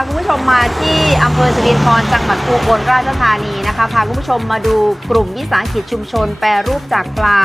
อำเภอสิรินธรจังหวัดอุบลราชธานีนะคะพาคุณผู้ชมมาดูกลุ่มวิสาหกิจชุมชน แปรรูปจากปลา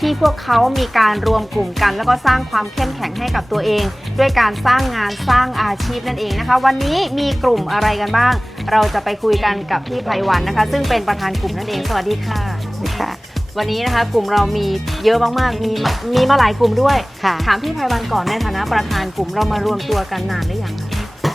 ที่พวกเขามีการรวมกลุ่มกัน แล้วก็สร้างความเข้มแข็งให้กับตัวเอง ด้วยการสร้างงานสร้างอาชีพนั่นเองนะคะ วันนี้มีกลุ่มอะไรกันบ้าง เราจะไปคุยกันกับพี่ไพวันนะคะ ซึ่งเป็นประธานกลุ่มนั่นเองสวัสดีค่ะค่ะ วันนี้นะคะกลุ่มเรามีเยอะมากๆมีมามีมาหลายกลุ่มด้วยค่ะ ถามพี่ไพวันก่อนในฐานะประธานกลุ่มเรามารวมตัวกันนานหรือยังคะ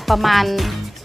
ประมาณ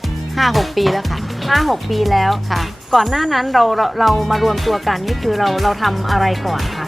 5-6 ปีแล้วค่ะห้าหกปีแล้ว ค่ะ ก่อนหน้านั้นเราเราเรามารวมตัวกันนี่คือเราเราทำอะไรก่อนคะ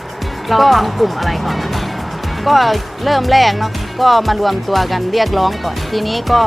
เราก็ ทำกลุ่มอะไรก่อนนะคะ ก็เริ่มแรกเนาะก็มารวมตัวกันเรียกร้องก่อน ทีนี้ก็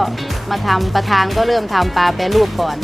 มาทำประธานก็เริ่มทำปลาแปรรูปก่อน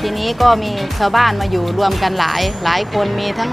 ทีนี้ก็มีชาวบ้านมาอยู่รวมกันหลายหลายคนมีทั้ง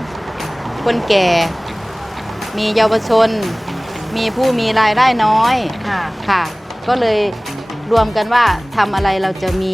คนแก่ มีเยาวชน มีผู้มีรายได้น้อย ค่ะ ค่ะ ก็เลย รวมกันว่าทำอะไรเราจะมี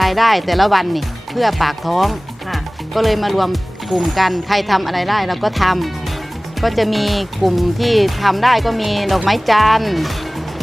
รายได้แต่ละวันนี่เพื่อปากท้อง ค่ะ ก็เลยมารวมกลุ่มกันใครทำอะไรได้เราก็ทำก็จะมีกลุ่มที่ทำได้ก็มีดอกไม้จันทร์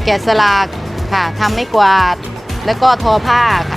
แกะสลักค่ะทำไม่กวาด แล้วก็ทอผ้าค่ะค่ะ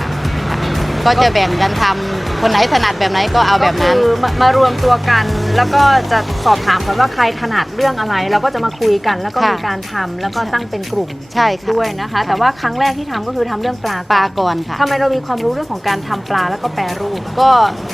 ก็จะแบ่งกันทำคนไหนถนัดแบบไหนก็เอาแบบนั้น ก็คือมามารวมตัวกันแล้วก็จะสอบถามกันว่าใครถนัดเรื่องอะไร เราก็จะมาคุยกันแล้วก็ค่ะมีการทำแล้วก็ตั้งเป็นกลุ่มใช่ค่ะด้วยนะคะแต่ว่าครั้งแรกที่ทำก็คือทำเรื่องปลาปลาก่อนค่ะ ทำไมเรามีความรู้เรื่องของการทำปลาแล้วก็แปรรูป ก็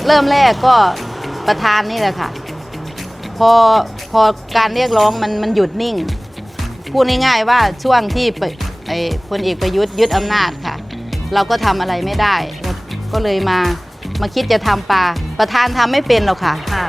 เริ่มแรกก็ประธานนี่แหละค่ะ พอพอการเรียกร้องมันมันหยุดนิ่ง พูดง่ายๆว่าช่วงที่ปไอ้พลเอกประยุทธ์ยึดอำนาจค่ะ เราก็ทำอะไรไม่ได้ ก็เลยมามาคิดจะทำปลา ประธานทำไม่เป็นหรอกค่ะค่ะ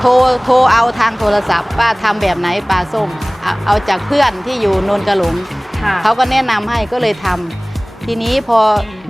โทรโทรเอาทางโทรศัพท์ว่าทำแบบไหนปลาส้มเอาเอาจากเพื่อนที่อยู่นนกระหลงค่ะเขาก็แนะนำให้ก็เลยทำทีนี้พอ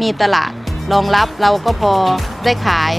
มีตลาดรองรับเราก็พอได้ขาย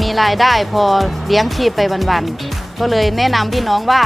มีรายได้พอเลี้ยงชีพไปวันๆก็เลยแนะนำพี่น้องว่า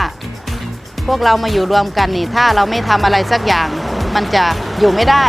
พวกเรามาอยู่รวมกันนี่ ถ้าเราไม่ทำอะไรสักอย่าง มันจะอยู่ไม่ได้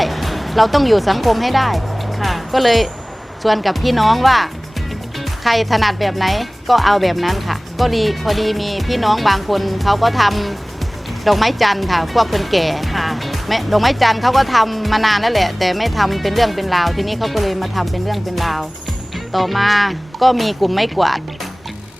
เราต้องอยู่สังคมให้ได้ค่ะก็เลย ชวนกับพี่น้องว่าใครถนัดแบบไหนก็เอาแบบนั้นค่ะ ก็ดีพอดีมีพี่น้องบางคนเขาก็ทำดอกไม้จันทร์ค่ะพวกคนแก่ค่ะแม่ดอกไม้จันทร์เขาก็ทำมานานแล้วแหละ แต่ไม่ทำเป็นเรื่องเป็นราว ทีนี้เขาก็เลยมาทำเป็นเรื่องเป็นราว ต่อมาก็มีกลุ่มไม้กวาด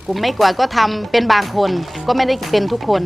กลุ่มไม้กวาดก็ทำเป็นบางคนก็ไม่ได้เป็นทุกคน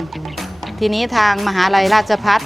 ทีนี้ทางมหาลัยราชพัฒ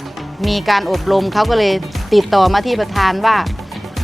มีการอบรมเขาก็เลยติดต่อมาที่ประธานว่า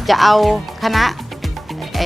จะเอาคณะ ไอ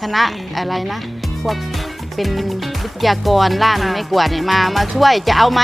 คณะอะไรนะ พวกเป็นวิทยากรล้านค่ะไม้กวาดเนี่ยมามาช่วยจะเอาไหม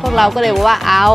พวกเราก็เลยบอกว่าเอา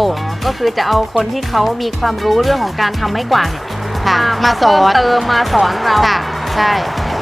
ก็คือจะเอาคนที่เขามีความรู้เรื่องของการทำไม้กวาดเนี่ยค่ะมาสอนเพิ่เติมมาสอนเราค่ะใช่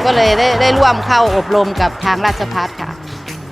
ก็เลยได้ได้ร่วมเข้าอบรมกับทางราชพัฒค่ะ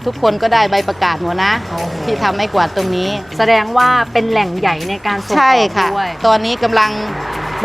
ทุกคนก็ได้ใบประกาศหมดนะ ที่ทำให้กวาดตรงนี้ แสดงว่าเป็นแหล่งใหญ่ในการส่งอใช่อกค่ะด้วยตอนนี้กำลัง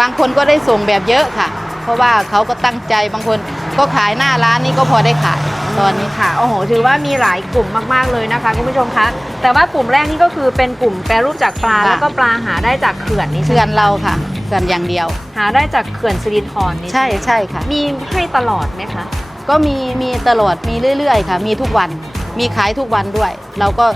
บางคนก็ได้ส่งแบบเยอะค่ะเพ ราะว่าเขาก็ตั้งใจบางคนก็ขายหน้าร้านนี้ก็พอได้ขายตอนนี้ค่ะโอ้โหถือว่ามีหลายกลุ่มมากๆเลยนะคะคุณผู้ชมคะแต่ว่ากลุ่มแรกนี่ก็คือเป็นกลุ่มแปรรูปจากปลาค่ะ แล้วก็ปลาหาได้จากเขื่อนนี่ใช่เพื่ไหอมนเราค่ะเพื่อนอย่างเดียว หาได้จากเขื่อนสิรินธรนี่ใช่ไหมใช่ค่ะ มีให้ตลอดไหมคะ ก็มีมีตลอดมีเรื่อย ๆ ค่ะ มีทุกวันมีขายทุกวันด้วย เราก็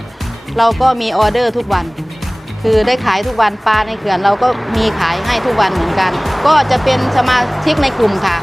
เราก็มีออเดอร์ทุกวัน คือได้ขายทุกวันปลาในเขื่อนเราก็มีขายให้ทุกวันเหมือนกัน ก็จะเป็นสมาชิกในกลุ่มค่ะ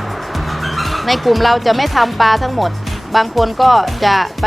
ในกลุ่มเราจะไม่ทำปลาทั้งหมด บางคนก็จะไป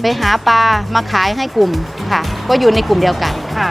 ไปหาปลามาขายให้กลุ่มค่ะ ก็อยู่ในกลุ่มเดียวกันค่ะ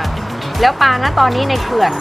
แล้วปลาณตอนนี้ในเขื่อน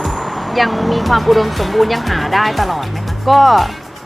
ยังมีความอุดมสมบูรณ์ยังหาได้ตลอดไหมคะก็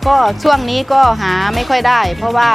ก็ช่วงนี้ก็หาไม่ค่อยได้ เพราะว่า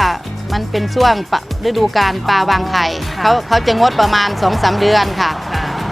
มันเป็นช่วงปะฤดูการปลาวางไข่เขาเขาจะงดประมาณ2อสเดือนค่ะ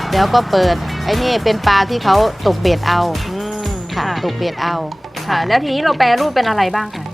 ค่ะเดี๋ยวก็เปิดไอ้นี่เป็นปลาที่เขาตกเบ็ดเอาอืมค่ะ ตกเบ็ดเอา ค่ะ แล้วทีนี้เราแปรรูปเป็นอะไรบ้างคะ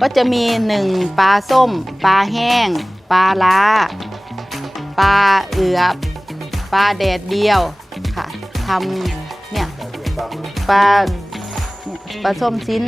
ก็จะมีหนึ่งปลาส้ม ปลาแห้ง ปลาล้า ปลาเอือบปลาแดดเดียวค่ะทำเนี่ยปลาเนี่ยปลาส้มชิ้น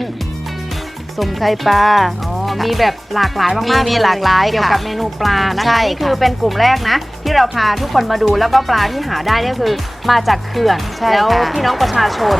สมไข่ปลา อ๋อ มีแบบหลากหลายมากๆมีมีเหลากหลายเกี่ยวค่ะกับเมนูปลานะใช่คะนี่ค่ะคือเป็นกลุ่มแรกนะ ที่เราพาทุกคนมาดูแล้วก็ปลาที่หาได้เนี่ยคือมาจากเขื่อนใช่แล้วค่ะ พี่น้องประชาชน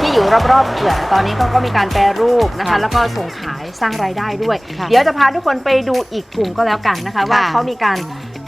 ที่อยู่รอบๆเขื่อนตอนนี้เขาก็มีการแปรรูปนะคะค่ะแล้วก็ส่งขายสร้างรายได้ด้วย ค่ะ เดี๋ยวจะพาทุกคนไปดูอีกกลุ่มก็แล้วกันนะคะ ว่าค่ะ เขามีการ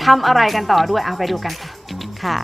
ทำอะไรกันต่อด้วยเอาไปดูกันค่ะ ค่ะ